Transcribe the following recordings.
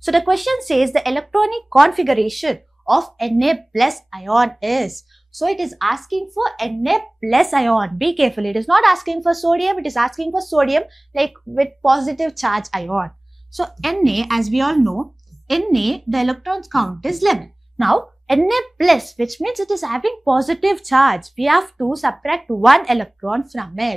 So the question says the electronic configuration of Na plus ion is. So it is asking for Na plus ion. Be careful. It is not asking for sodium. It is asking for sodium like with positive charge ion. So Na, as we all know, Na, the electrons count is 11. Now, Na plus, which means it is having positive charge. We have to subtract one electron from it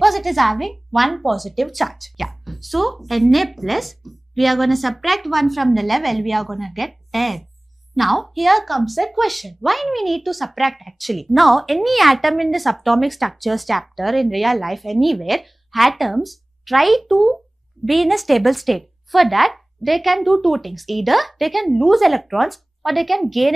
because it is having one positive charge. Yeah. So, Na plus, we are going to subtract one from the level. We are going to get 10. Now, here comes the question. Why we need to subtract actually? Now, any atom in this atomic structures chapter in real life anywhere, atoms try to be in a stable state. For that, they can do two things. Either they can lose electrons or they can gain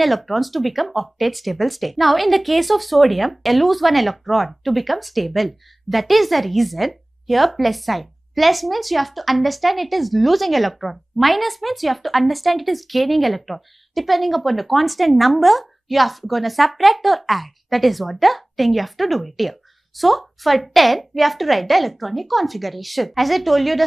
electrons to become octet stable state. Now, in the case of sodium, they lose one electron to become stable. That is the reason here plus sign. Plus means you have to understand it is losing electron. Minus means you have to understand it is gaining electron. Depending upon the constant number, you are going to subtract or add. That is what the thing you have to do it here. So, for 10, we have to write the electronic configuration. As I told you the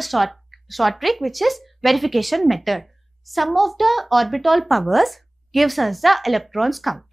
short, short trick, which is verification method. Sum of the orbital powers gives us the electrons count.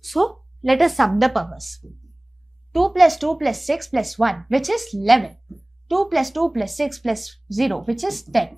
So, let us sum the powers. 2 plus 2 plus 6 plus 1, which is 11. 2 plus 2 plus 6 plus 0, which is 10.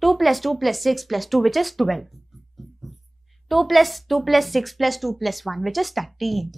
2 plus 2 plus 6 plus 2, which is 12. 2 plus 2 plus 6 plus 2 plus 1, which is 13.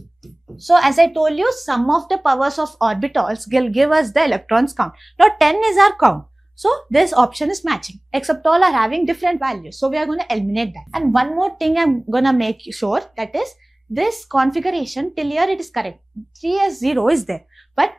So, as I told you, sum of the powers of orbitals will give us the electrons count. Now, 10 is our count. So, this option is matching, except all are having different values. So, we are going to eliminate that. And one more thing I'm going to make sure that is this configuration till here it is correct. 3s 0 is there. But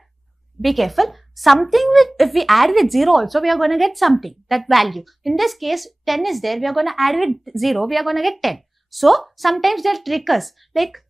be careful. Something with, if we add with 0 also, we are going to get something, that value. In this case, 10 is there. We are going to add with 0. We are going to get 10. So, sometimes they'll trick us. Like,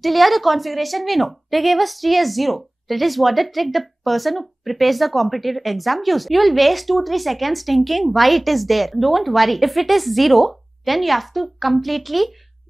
till here the configuration we know. They gave us 3s 0. That is what the trick the person who prepares the competitive exam uses. You will waste 2-3 seconds thinking why it is there. Don't worry. If it is 0, then you have to completely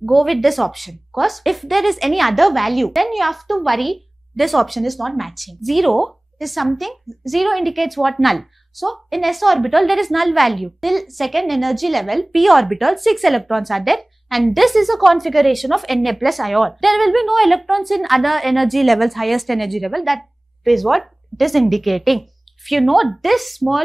go with this option. Because if there is any other value, then you have to worry this option is not matching. 0 is something, 0 indicates what? Null. So, in s orbital, there is null value. Till second energy level, p orbital, 6 electrons are there. And this is a configuration of Na plus ion. There will be no electrons in other energy levels, highest energy level. That is what it is indicating. If you know this small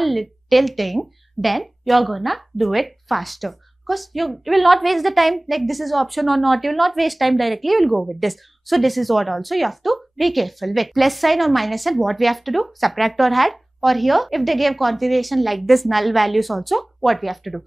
little thing, then you're gonna do it faster. Because you, you will not waste the time like this is option or not. You will not waste time directly. You will go with this. So this is what also you have to be careful with. Plus sign or minus sign, what we have to do? Subtract or add. Or here, if they gave configuration like this null values also, what we have to do?